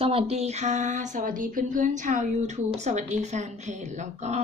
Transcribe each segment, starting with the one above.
สวัสดีค่ะ สวัสดีเพื่อนๆชาว YouTube สวัสดีแฟนเพจแล้วก็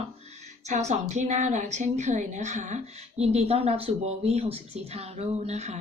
ชาวสองที่น่ารักเช่นเคยนะคะ ยินดีต้อนรับสู่โบวี่64ทาโร่นะคะ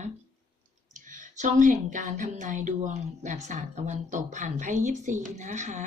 ช่องแห่งการทำนายดวงแบบศาสตร์ตะวันตกผ่านไพ่ยิปซีนะคะ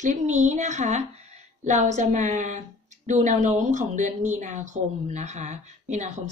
คลิปนี้นะคะ เราจะมา ดูแนวโน้มของเดือนมีนาคมนะคะ มีนาคม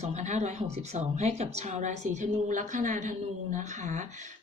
2562 ให้กับชาวราศีธนูลัคนาธนูนะคะ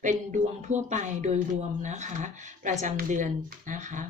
เป็นดวงทั่วไปโดยรวมนะคะ ประจำเดือนนะคะ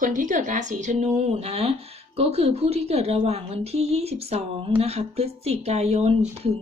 คนที่เกิดราศีธนูนะก็คือผู้ที่เกิดระหว่างวันที่ 22 นะคะ พฤศจิกายนถึง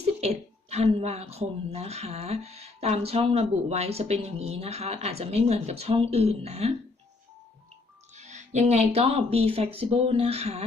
21 ธันวาคมนะคะ ตามช่องระบุไว้จะเป็นอย่างนี้นะคะ อาจจะไม่เหมือนกับช่องอื่นนะ ยังไงก็ be flexible นะคะ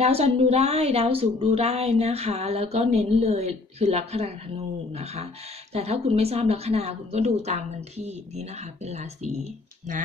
ดาวจันทร์ดูได้ดาวศุกร์ดูได้นะคะ แล้วก็เน้นเลยคือลัคนาธนูนะคะ แต่ถ้าคุณไม่ทราบลัคนาคุณก็ดูตามวันที่นี้นะคะ เป็นราศีนะ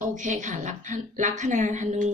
โอเคค่ะลัคลัคนาธนู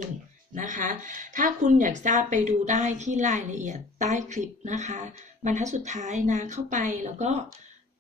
นะคะ ถ้าคุณอยากทราบไปดูได้ที่รายละเอียดใต้คลิปนะคะบรรทัดสุดท้ายนะเข้าไปแล้วก็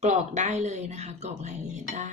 กรอกได้เลยนะคะ กรอกรายละเอียดได้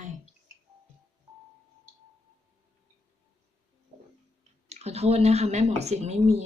อโทษนะคะ แม่หมอเสียงไม่มี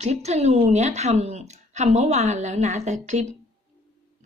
คลิปธนูเนี้ยทำทำเมื่อวานแล้วนะ แต่คลิป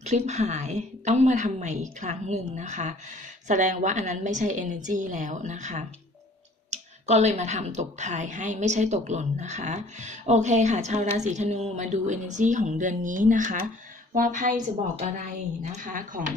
คลิปหายต้องมาทำใหม่อีกครั้งหนึ่งนะคะ แสดงว่าอันนั้นไม่ใช่ energy แล้วนะคะก็เลยมาทำตกท้ายให้ไม่ใช่ตกหล่นนะคะ โอเคค่ะ ชาวราศีธนูมาดู energy ของเดือนนี้นะคะ ว่าไพ่จะบอกอะไรนะคะของ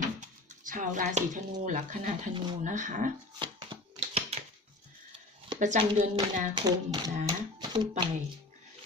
ชาวราศีธนูลัคนาธนูนะคะ ประจำเดือนมีนาคมนะพูดไป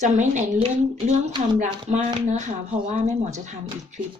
จะไม่เน้นเรื่องเรื่องความรักมากนะคะ เพราะว่าแม่หมอจะทำอีกคลิป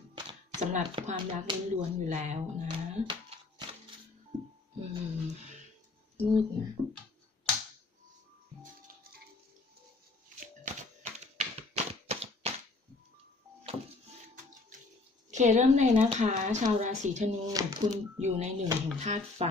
สำหรับความรักล้วนๆอยู่แล้วนะอืมมืดนะโอเคเริ่มเลยนะคะ ชาวราศีธนูคุณอยู่ในหนึ่งแห่งธาตุไฟ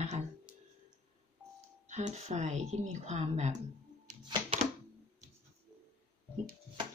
นะคะ ธาตุไฟที่มีความแบบ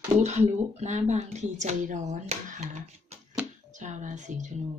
รู้ทะลุนะบางทีใจร้อนนะคะ ชาวราศีธนู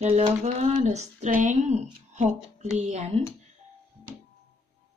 The Lover The Strength หกเหรียญ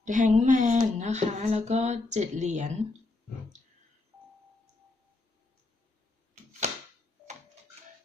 The Hangman นะคะ แล้วก็เจ็ดเหรียญ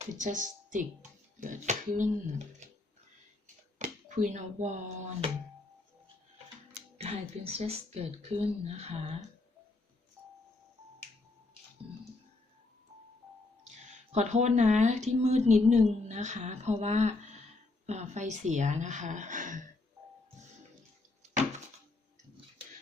The Justice เกิดขึ้น Queen of Wands High Princess เกิดขึ้นนะคะขอโทษนะที่มืดนิดนึงนะคะ เพราะว่าไฟเสียนะคะ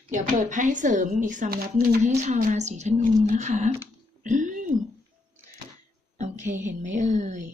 เดี๋ยวเปิดไพ่เสริมอีกสำรับหนึ่งให้ชาวราศีธนูนะคะ โอเค เห็นไหมเอ่ย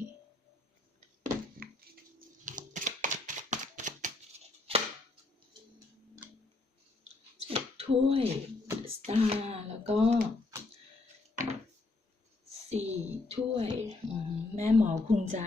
เจ็ดถ้วยสตาร์แล้วก็สี่ถ้วย แม่หมอคงจะ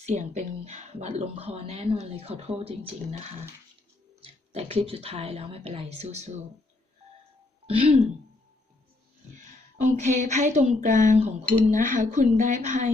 เสียงเป็นวัดลงคอแน่นอนเลยขอโทษจริง ๆ นะคะ แต่คลิปสุดท้ายแล้วไม่เป็นไรสู้ๆ โอเคไพ่ตรงกลางของคุณนะคะ คุณได้ไพ่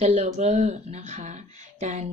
The Lover นะคะ การ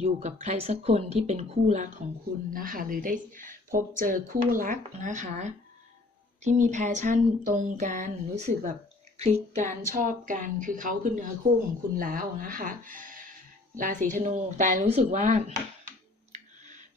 อยู่กับใครสักคนที่เป็นคู่รักของคุณนะคะ หรือได้พบเจอคู่รักนะคะ ที่มีแพชชั่นตรงกันรู้สึกแบบคลิกกันชอบกันคือเขาคือเนื้อคู่ของคุณแล้วนะคะ ราศีธนูแต่รู้สึกว่า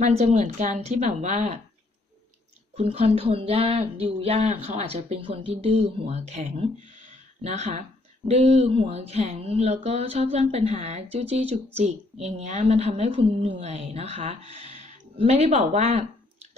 มันจะเหมือนกันที่แบบว่า คุณคอนโทรลยากดิวยากเขาอาจจะเป็นคนที่ดื้อหัวแข็งนะคะ ดื้อหัวแข็งแล้วก็ชอบสร้างปัญหาจู้จี้จุกจิก อย่างเงี้ยมันทำให้คุณเหนื่อยนะคะ ไม่ได้บอกว่า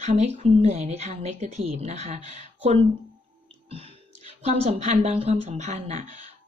ทำให้คุณเหนื่อยในทางเนกาทีฟนะคะ คนความสัมพันธ์บางความสัมพันธ์น่ะ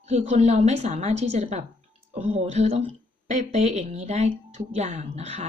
คือคนเราไม่สามารถที่จะแบบโอ้โห เธอต้องเป๊ะๆอย่างนี้ได้ทุกอย่างนะคะ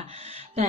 แต่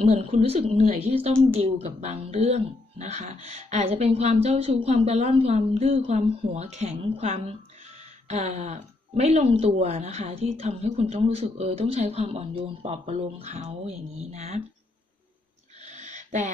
เหมือนคุณรู้สึกเหนื่อยที่จะต้องดิวกับบางเรื่อง นะคะ อาจจะเป็นความเจ้าชู้ความกระล่อนความดื้อความหัวแข็งความไม่ลงตัวนะคะ ที่ทำให้คุณต้องรู้สึกเออต้องใช้ความอ่อนโยนปลอบประโลมเขาอย่างนี้นะ แต่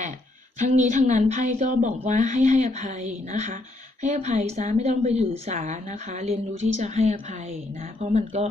ทั้งนี้ทั้งนั้นไพ่ก็บอกว่าให้ให้อภัยนะคะ ให้อภัยซะไม่ต้องไปถือสานะคะ เรียนรู้ที่จะให้อภัยนะ เพราะมันก็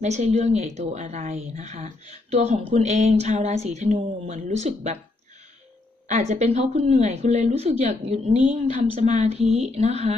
ไม่ใช่เรื่องใหญ่โตอะไรนะคะ ตัวของคุณเองชาวราศีธนูเหมือนรู้สึกแบบ อาจจะเป็นเพราะคุณเหนื่อย คุณเลยรู้สึกอยากหยุดนิ่งทำสมาธินะคะ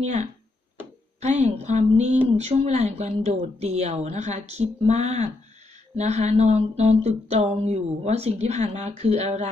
เนี่ยไพ่แห่งความนิ่งช่วงเวลาแห่งการโดดเดี่ยวนะคะ คิดมากนะคะนอนนอนตึกตองอยู่ว่าสิ่งที่ผ่านมาคืออะไร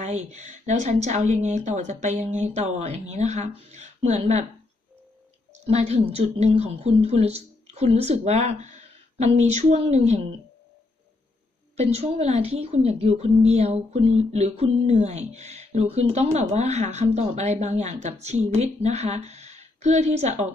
แล้วฉันจะเอายังไงต่อจะไปยังไงต่ออย่างนี้นะคะ เหมือนแบบ มาถึงจุดหนึ่งของคุณคุณคุณรู้สึกว่ามันมีช่วงหนึ่งแห่ง เป็นช่วงเวลาที่คุณอยากอยู่คนเดียว คุณหรือคุณเหนื่อย หรือคุณต้องแบบว่าหาคำตอบอะไรบางอย่างกับชีวิตนะคะ เพื่อที่จะออก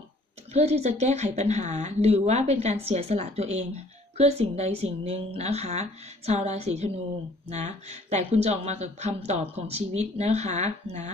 เพื่อที่จะแก้ไขปัญหา หรือว่าเป็นการเสียสละตัวเอง เพื่อสิ่งใดสิ่งหนึ่งนะคะ ชาวราศีธนูนะแต่คุณจะออกมากับคำตอบของชีวิตนะคะนะ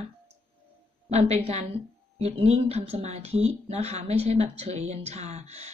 มันเป็นการ หยุดนิ่งทำสมาธินะคะ ไม่ใช่แบบเฉยย็นชา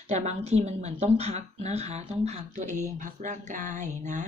แต่บางทีมันเหมือนต้องพักนะคะ ต้องพักตัวเองพักร่างกายนะ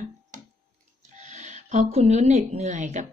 เพราะคุณก็เหน็ดเหนื่อยกับ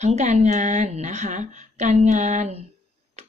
ทั้งการงานนะคะ การงาน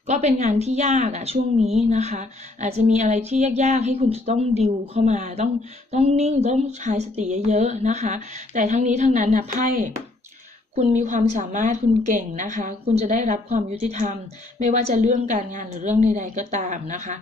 ก็เป็นงานที่ยากอะช่วงนี้นะคะ อาจจะมีอะไรที่ยากๆ ให้คุณจะต้องดิวเข้ามาต้องต้องนิ่งต้องใช้สติเยอะๆนะคะ แต่ทั้งนี้ทั้งนั้นนะไพ่ คุณมีความสามารถคุณเก่งนะคะ คุณจะได้รับความยุติธรรม ไม่ว่าจะเรื่องการงานหรือเรื่องใดๆก็ตามนะคะ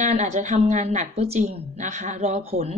งานอาจจะทำงานหนักก็จริงนะคะ รอผล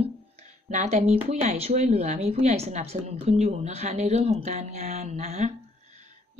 นะแต่มีผู้ใหญ่ช่วยเหลือ มีผู้ใหญ่สนับสนุนคุณอยู่นะคะ ในเรื่องของการงานนะ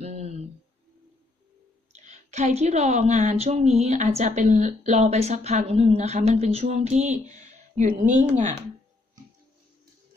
อืมใครที่รองานช่วงนี้อาจจะเป็นรอไปสักพักหนึ่งนะคะ มันเป็นช่วงที่หยุดนิ่งอะ่ะ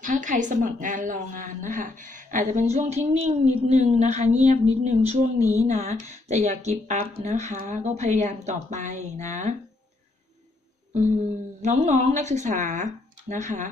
ถ้าใครสมัครงานรองานนะคะ อาจจะเป็นช่วงที่นิ่งนิดนึงนะคะ เงียบนิดนึงช่วงนี้นะแต่อย่ากิบอัพนะคะ ก็พยายามต่อไปนะอืมน้องๆนนักศึกษานะคะ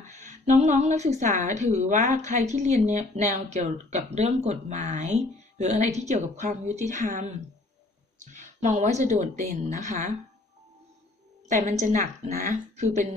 น้องๆนนักศึกษาถือว่าใครที่เรียนแนวเกี่ยวกับเรื่องกฎหมาย หรืออะไรที่เกี่ยวกับความยุติธรรม มองว่าจะโดดเด่นนะคะ แต่มันจะหนักนะ คือเป็น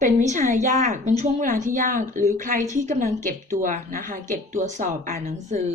เป็นวิชายากเป็นช่วงเวลาที่ยาก หรือใครที่กำลังเก็บตัวนะคะ เก็บตัวสอบอ่านหนังสือ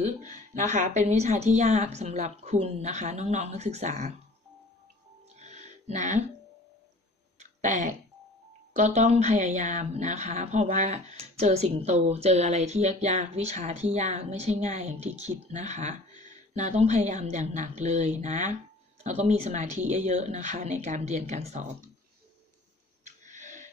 นะคะ เป็นวิชาที่ยากสำหรับคุณนะคะ น้องๆนักศึกษานะแต่ก็ต้องพยายามนะคะ เพราะว่าเจอสิ่งโตเจออะไรที่ยากๆวิชาที่ยากไม่ใช่ง่ายอย่างที่คิดนะคะนะต้องพยายามอย่างหนักเลยนะ แล้วก็มีสมาธิเยอะๆนะคะ ในการเรียนการสอบ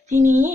ทีนี้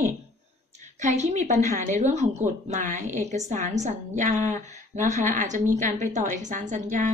ใครที่มีปัญหาในเรื่องของกฎหมาย เอกสารสัญญานะคะ อาจจะมีการไปต่อเอกสารสัญญา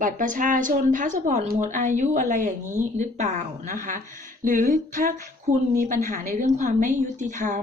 บัตรประชาชนพาสปอร์ตหมดอายุอะไรอย่างนี้หรือเปล่านะคะ หรือถ้าคุณมีปัญหาในเรื่องความไม่ยุติธรรม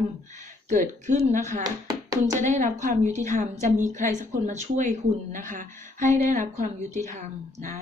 เกิดขึ้นนะคะ คุณจะได้รับความยุติธรรม จะมีใครสักคนมาช่วยคุณนะคะ ให้ได้รับความยุติธรรมนะ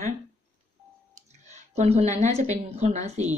คนคนนั้นน่าจะเป็นคนราศี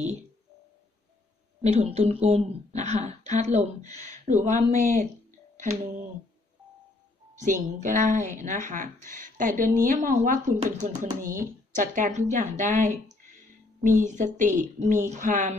เมถุนตุลกุมนะคะธาตุลม หรือว่าเมษธนูสิงก็ได้นะคะ แต่เดือนนี้มองว่าคุณเป็นคนคนนี้จัดการทุกอย่างได้ มีสติมีความ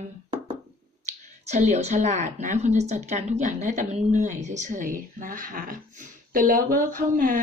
เฉลียวฉลาดนะคุณจะจัดการทุกอย่างได้แต่มันเหนื่อยเฉยๆนะคะ The Lover เข้ามา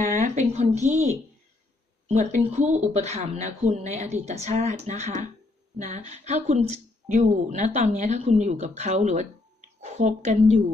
นะเป็นคนที่เหมือนเป็นคู่อุปถัมภ์นะคุณในอดีตชาตินะคะนะถ้าคุณ อยู่นะตอนนี้ถ้าคุณอยู่กับเขาหรือว่าคบกันอยู่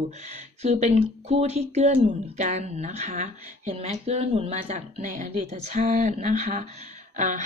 คือเป็นคู่ที่เกื้อหนุนกันนะคะ เห็นไหมเกื้อหนุนมาจากในอดีตชาตินะคะ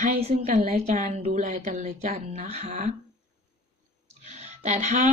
ให้ซึ่งกันและกันดูแลกันเลยกันนะคะ แต่ถ้า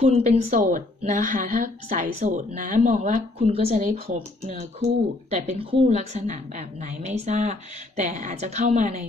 คุณเป็นโสดนะคะ ถ้าสายโสดนะ มองว่าคุณก็จะได้พบเนื้อคู่ แต่เป็นคู่ลักษณะแบบไหนไม่ทราบ แต่อาจจะเข้ามาใน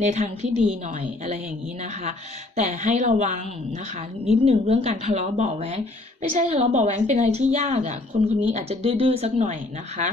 ในทางที่ดีหน่อยอะไรอย่างนี้นะคะ แต่ให้ระวังนะคะ นิดหนึ่งเรื่องการทะเลาะเบาแวงไม่ใช่ทะเลาะเบาแวงเป็นอะไรที่ยากอะ่ะคนคนนี้อาจจะดื้อๆสักหน่อยนะคะ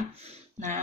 นะ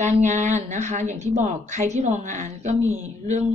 การงานนะคะ อย่างที่บอกใครที่รองงานก็มีเรื่อง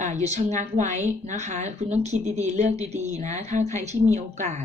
อหยุดชะงักไว้นะคะ คุณต้องคิดดีๆ เลือกดีๆนะ ถ้าใครที่มีโอกาส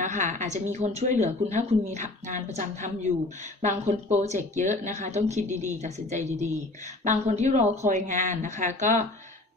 นะคะอาจจะมีคนช่วยเหลือคุณถ้าคุณมีงานประจำทำอยู่ บางคนโปรเจกต์เยอะนะคะ ต้องคิดดีๆตัดสินใจดีๆ บางคนที่รอคอยงานนะคะ ก็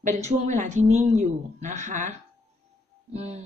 เป็นช่วงเวลาที่นิ่งอยู่นะคะอืม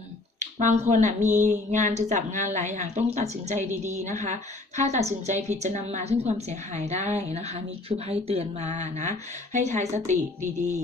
บางคนอะมีงานจะจับงานหลายอย่างต้องตัดสินใจดีๆนะคะ ถ้าตัดสินใจผิดจะนำมาซึ่งความเสียหายได้นะคะนี่คือไพ่เตือนมานะ ให้ใช้สติดี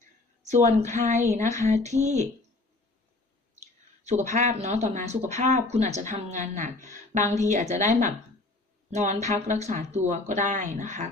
ๆ ส่วนใครนะคะที่ สุขภาพเนาะต่อมาสุขภาพคุณอาจจะทำงานหนัก บางทีอาจจะได้แบบนอนพักรักษาตัวก็ได้นะคะ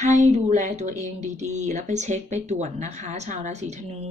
ให้ดูแลตัวเองดีๆ แล้วไปเช็คไปตรวจนะคะ ชาวราศีธนู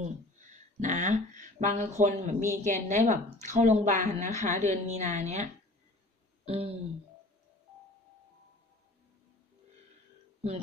นะ บางคนมีเกณฑ์ได้แบบเข้าโรงพยาบาลนะคะ เดือนมีนาเนี้ย อืม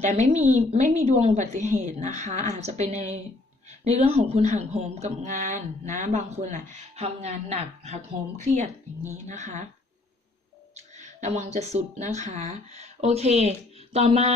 แต่ไม่มีไม่มีดวงอุบัติเหตุนะคะ อาจจะเป็นใน ในเรื่องของคุณหักโหมกับงานนะ บางคนแหละทำงานหนักหักโหมเครียดอย่างนี้นะคะระวังจะสุดนะคะ โอเค ต่อมา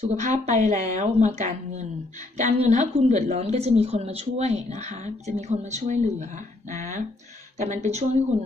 สุขภาพไปแล้วมาการเงิน การเงินถ้าคุณเดือดร้อนก็จะมีคนมาช่วยนะคะ จะมีคนมาช่วยเหลือนะ แต่มันเป็นช่วงที่คุณ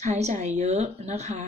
ใช้จ่ายเยอะนะคะ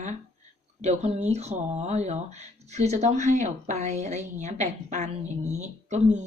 เดี๋ยวคนนี้ขอเดี๋ยวคือจะต้องให้ออกไปอะไรอย่างเงี้ยแบ่งปันอย่างนี้ก็มี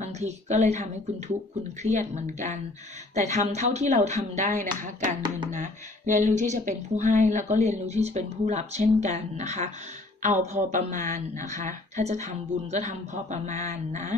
บางทีก็เลยทำให้คุณทุกข์คุณเครียดเหมือนกัน แต่ทำเท่าที่เราทำได้นะคะ การเงินนะเรียนรู้ที่จะเป็นผู้ให้แล้วก็เรียนรู้ที่จะเป็นผู้รับเช่นกันนะคะ เอาพอประมาณนะคะ ถ้าจะทำบุญก็ทำพอประมาณนะ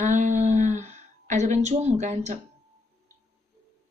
อ่าอาจจะเป็นช่วงของการจับ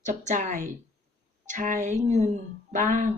จับจ่าย ใช้เงินบ้าง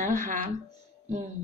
นะคะอืม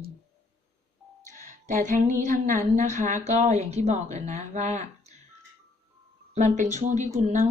แต่ทั้งนี้ทั้งนั้นนะคะก็อย่างที่บอกเลยนะว่า มันเป็นช่วงที่คุณนั่ง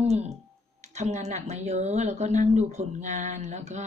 ทำงานหนักมาเยอะ แล้วก็นั่งดูผลงานแล้วก็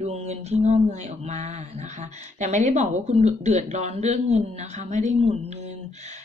ดูเงินที่งอกเงยออกมานะคะ แต่ไม่ได้บอกว่าคุณเดือดร้อนเรื่องเงินนะคะ ไม่ได้หมุนเงิน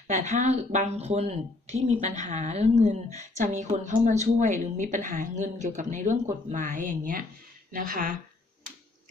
แต่ถ้าบางคนที่มีปัญหาเรื่องเงิน จะมีคนเข้ามาช่วย หรือมีปัญหาเงินเกี่ยวกับในเรื่องกฎหมายอย่างเงี้ย นะคะ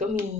ก็มี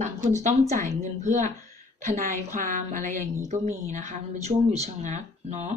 บางคนจะต้องจ่ายเงินเพื่อทนายความอะไรอย่างนี้ก็มีนะคะ มันเป็นช่วงอยู่ชะงักเนาะ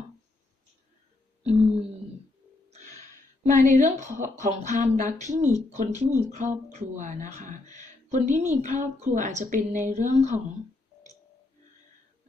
อืม มาในเรื่องของความรักที่มีคนที่มีครอบครัวนะคะ คนที่มีครอบครัวอาจจะเป็นในเรื่องของ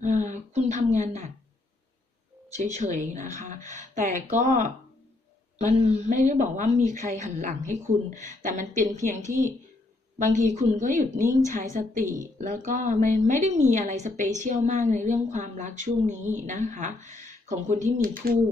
อคุณทำงานหนักเฉยๆนะคะ แต่ก็ มันไม่ได้บอกว่ามีใครหันหลังให้คุณ แต่มันเป็นเพียงที่บางทีคุณก็หยุดนิ่งใช้สติ แล้วก็ไม่ไม่ได้มีอะไรสเปเชียลมากในเรื่องความรักช่วงนี้นะคะ ของคนที่มีคู่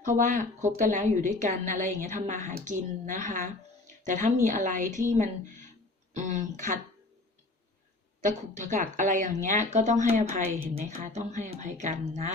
เพราะว่าคบกันแล้วอยู่ด้วยกันอะไรอย่างเงี้ยทำมาหากินนะคะ แต่ถ้ามีอะไรที่มันขัดตะขุกตะกักอะไรอย่างเงี้ย ก็ต้องให้อภัยเห็นไหมคะ ต้องให้อภัยกันนะ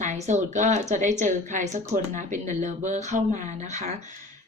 สายโสดก็จะได้เจอใครสักคนนะเป็นเดลเลเวอร์เข้ามานะคะ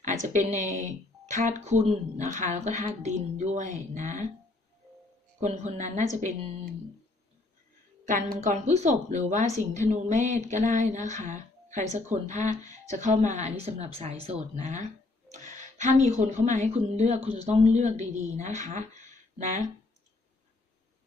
อาจจะเป็นในธาตุคุณนะคะ แล้วก็ธาตุดินด้วยนะ คนคนนั้นน่าจะเป็นการมังกรผู้ศพหรือว่าสิงธนูเมษก็ได้นะคะ ใครสักคนถ้าจะเข้ามาอันนี้สำหรับสายโสดนะ ถ้ามีคนเข้ามาให้คุณเลือกคุณจะต้องเลือกดีๆนะคะนะ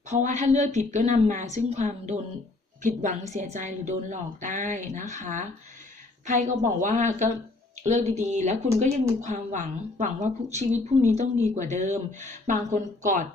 เพราะว่าถ้าเลือกผิดก็นำมาซึ่งความโดน ผิดหวังเสียใจหรือโดนหลอกได้นะคะไพ่ก็บอกว่าก็เลือกดีๆ แล้วคุณก็ยังมีความหวังหวังว่าชีวิตพรุ่งนี้ต้องดีกว่าเดิม บางคนกอด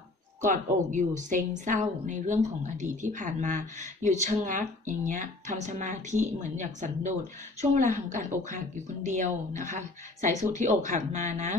กอดอกอยู่เซ็งเศร้าในเรื่องของอดีตที่ผ่านมา หยุดชะงักอย่างเงี้ยทำสมาธิเหมือนอยากสันโดษช่วงเวลาของการอกหักอยู่คนเดียวนะคะ สายสุดที่อกหักมานะ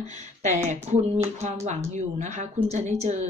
แต่คุณมีความหวังอยู่นะคะ คุณจะได้เจอ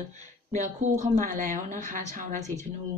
เนื้อคู่เข้ามาแล้วนะคะ ชาวราศีธนู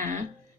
นะ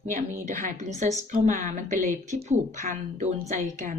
เนี่ยมี The High Princess เข้ามามันเป็นเลยที่ผูกพันโดนใจกัน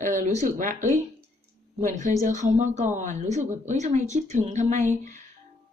เออรู้สึกว่า เอ้ย เหมือนเคยเจอเขามาก่อน รู้สึกแบบเอ้ยทำไมคิดถึงทำไม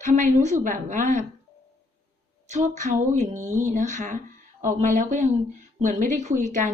ทำไมรู้สึกแบบว่า ชอบเขาอย่างนี้นะคะ ออกมาแล้วก็ยังเหมือนไม่ได้คุยกัน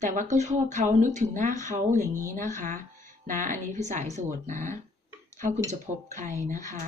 แต่ว่าก็ชอบเขานึกถึงหน้าเขาอย่างนี้นะคะ นะ อันนี้คือสายโสดนะ ถ้าคุณจะพบใครนะคะ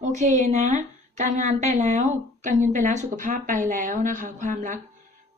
โอเคนะ การงานไปแล้ว การเงินไปแล้วสุขภาพไปแล้วนะคะ ความรัก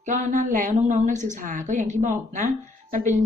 ก็นั่นแล้วน้องๆนักศึกษาก็อย่างที่บอกนะ มันเป็น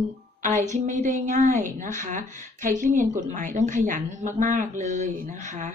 อะไรที่ไม่ได้ง่ายนะคะ ใครที่เรียนกฎหมายต้องขยันมากๆเลยนะคะ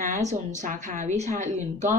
นะส่วนสาขาวิชาอื่นก็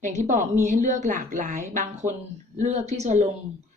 อย่างที่บอกมีให้เลือกหลากหลาย บางคนเลือกที่จะลง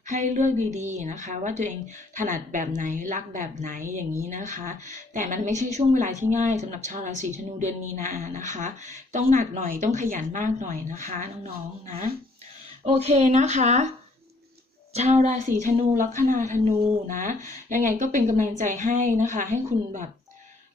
ให้เลือกดีๆนะคะ ว่าตัวเองถนัดแบบไหนรักแบบไหนอย่างนี้นะคะ แต่มันไม่ใช่ช่วงเวลาที่ง่ายสำหรับชาวราศีธนูเดือนมีนานะคะ ต้องหนักหน่อยต้องขยันมากหน่อยนะคะน้องๆนะ โอเคนะคะชาวราศีธนูลัคนาธนูนะยังไงก็เป็นกำลังใจให้นะคะ ให้คุณแบบ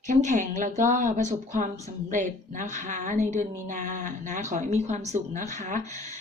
เข้มแข็งแล้วก็ประสบความสำเร็จนะคะ ในเดือนมีนานะขอให้มีความสุขนะคะ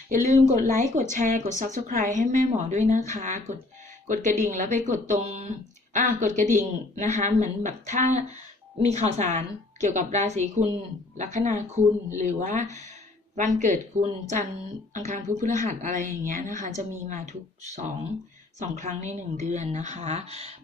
อย่าลืมกดไลค์กดแชร์กด Subscribe ให้แม่หมอด้วยนะคะ กดกดกระดิ่งแล้วไปกดตรงอะกดกระดิ่งนะคะเหมือนแบบถ้ามีข่าวสารเกี่ยวกับราศีคุณลัคนาคุณหรือว่าวันเกิดคุณจันทร์อังคารพุธพฤหัสอะไรอย่างเงี้ยนะคะ จะมีมาทุกสอง สองครั้งในหนึ่งเดือนนะคะ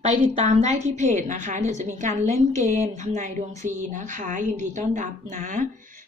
ไปติดตามได้ที่เพจนะคะ เดี๋ยวจะมีการเล่นเกมทำนายดวงฟรีนะคะ ยินดีต้อนรับนะ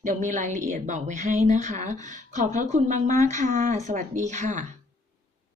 เดี๋ยวมีรายละเอียดบอกไว้ให้นะคะ ขอบพระคุณมาก ๆ ค่ะ สวัสดีค่ะ